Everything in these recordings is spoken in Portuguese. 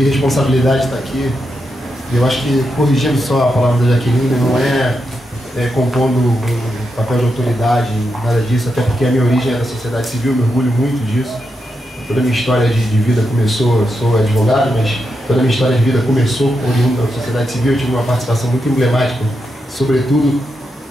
que responsabilidade estar aqui. Eu acho que, corrigindo só a palavra da Jaqueline, não é, é compondo um papel de autoridade, nada disso, até porque a minha origem é da sociedade civil, me orgulho muito disso. Toda a minha história de, de vida começou, sou advogado, mas toda a minha história de vida começou oriundo da sociedade civil, eu tive uma participação muito emblemática, sobretudo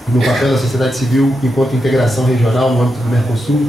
no papel da sociedade civil enquanto integração regional no âmbito do Mercosul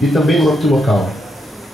e também no âmbito local.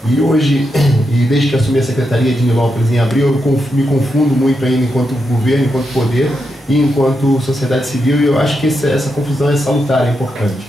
E hoje, e desde que assumi a Secretaria de Nilópolis em abril, eu me confundo muito ainda enquanto governo, enquanto poder e enquanto sociedade civil, e eu acho que essa, confusão é salutar, é importante.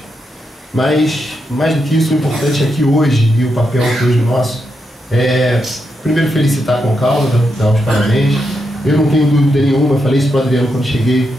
Mas, mais do que isso, o importante aqui hoje, e o papel que hoje nosso, é primeiro felicitar com causa, dar os parabéns. Eu não tenho dúvida nenhuma, falei isso para o Adriano quando cheguei,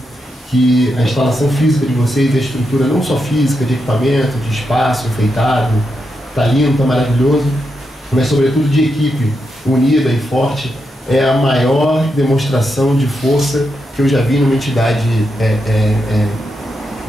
que a instalação física de vocês, a estrutura não só física, de equipamento, de espaço, enfeitado, está lindo, está maravilhoso, mas sobretudo de equipe unida e forte, é a maior demonstração de força que eu já vi numa entidade é, é, é,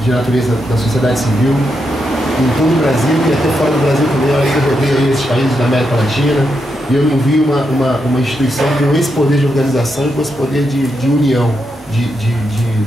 de natureza da sociedade civil, em todo o Brasil e até fora do Brasil também, olha que eu esses países da América Latina, e eu não vi uma, uma, uma instituição com esse poder de organização e com esse poder de, de união, de, de, de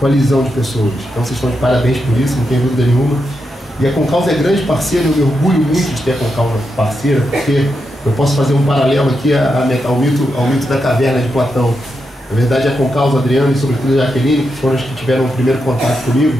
coalizão de pessoas. Então vocês estão de parabéns por isso, não tem dúvida nenhuma. E a Concausa é grande parceira, eu me orgulho muito de ter a Concausa parceira, porque eu posso fazer um paralelo aqui ao mito, ao mito da caverna de Platão. Na verdade, a Concausa, Adriano e sobretudo a Jaqueline, que foram os que tiveram o primeiro contato comigo,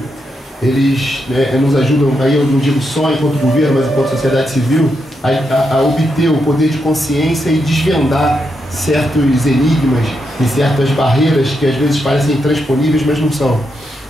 eles né, nos ajudam, aí eu não digo só enquanto governo, mas enquanto sociedade civil, a, a, a obter o poder de consciência e desvendar certos enigmas e certas barreiras que às vezes parecem intransponíveis, mas não são.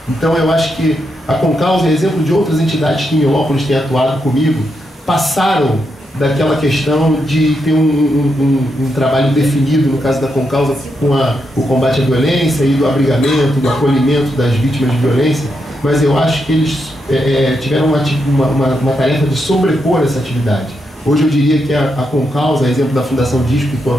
Então eu acho que a Concausa é exemplo de outras entidades que em Milópolis têm atuado comigo, passaram daquela questão de ter um, um, um, um, trabalho definido, no caso da Concausa, com a, o combate à violência e do abrigamento, do acolhimento das vítimas de violência, mas eu acho que eles é, é, tiveram uma, uma, uma, tarefa de sobrepor essa atividade. Hoje eu diria que a, a Concausa, exemplo da Fundação Disco, que estou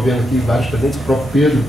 vendo aqui vários presentes, o próprio Pedro,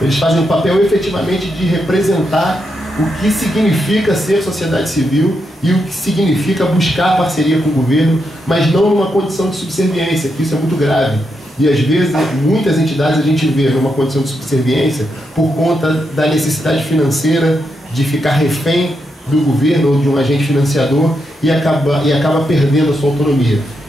eles fazem o papel efetivamente de representar o que significa ser sociedade civil e o que significa buscar parceria com o governo, mas não numa condição de subserviência, que isso é muito grave. E às vezes, muitas entidades a gente vê numa condição de subserviência por conta da necessidade financeira de ficar refém do governo ou de um agente financiador e acaba, e acaba perdendo a sua autonomia.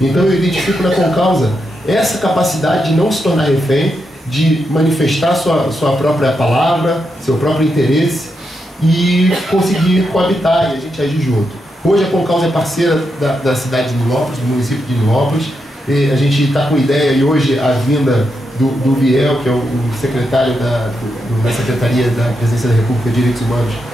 Então eu identifico na Concausa essa capacidade de não se tornar refém, de manifestar sua, sua própria palavra, seu próprio interesse e conseguir coabitar e a gente agir junto. Hoje a Concausa é parceira da, da cidade de Nilópolis, do município de Nilópolis. E a gente está com ideia e hoje a vinda do, do Viel, que é o, o secretário da, do, da Secretaria da Presidência da República de Direitos Humanos,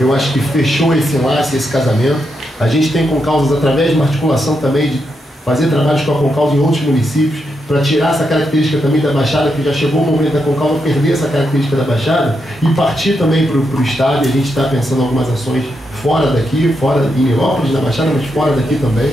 eu acho que fechou esse laço, esse casamento. A gente tem com causas através de uma articulação também de fazer trabalhos com a Concausa em outros municípios, para tirar essa característica também da Baixada, que já chegou o momento da Concausa perder essa característica da Baixada, e partir também para o Estado, a gente está pensando em algumas ações fora daqui, fora em Nilópolis, na Baixada, mas fora daqui também.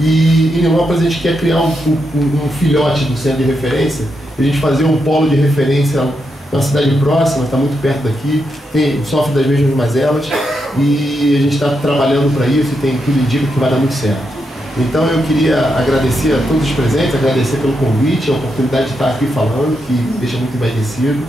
E em Nilópolis a gente quer criar um, um, um filhote do centro de referência, a gente fazer um polo de referência na cidade próxima, está muito perto daqui, tem, sofre das mesmas mazelas, e a gente está trabalhando para isso e tem tudo indica que vai dar muito certo. Então eu queria agradecer a todos os presentes, agradecer pelo convite, a oportunidade de estar aqui falando, que me deixa muito envaidecido.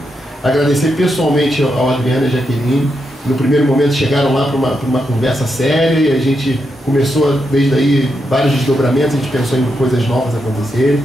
Agradecer pessoalmente ao Adriano e Jaqueline. No primeiro momento chegaram lá para uma, uma conversa séria e a gente começou desde aí vários desdobramentos, a gente pensou em coisas novas acontecerem.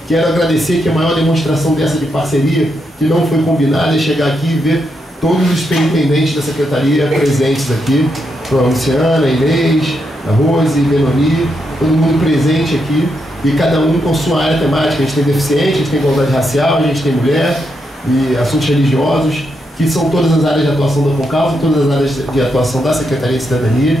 Quero agradecer que a maior demonstração dessa de parceria, que não foi combinada, é chegar aqui e ver todos os superintendentes da secretaria presentes aqui, a Luciana, a Inês, a Rose, Benoni, todo mundo presente aqui e cada um com sua área temática. A gente tem deficiente, a gente tem igualdade racial, a gente tem mulher e assuntos religiosos, que são todas as áreas de atuação da Concausa, todas as áreas de atuação da Secretaria de Cidadania.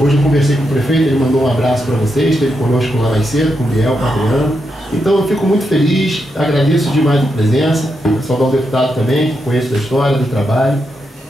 Hoje eu conversei com o prefeito, ele mandou um abraço para vocês, esteve conosco lá mais cedo, com o Biel, com o Adriano. Então eu fico muito feliz, agradeço demais a presença, saudar o deputado também, que conheço da história, do trabalho.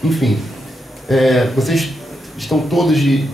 Enfim, é, vocês estão todos de,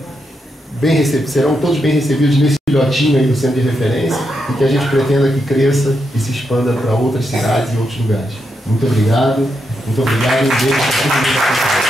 bem recebidos, serão todos bem recebidos nesse filhotinho aí do centro de referência e que a gente pretenda que cresça e se expanda para outras cidades e outros lugares. Muito obrigado, muito obrigado e um beijo para.